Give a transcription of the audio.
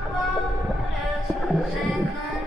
world is losing control.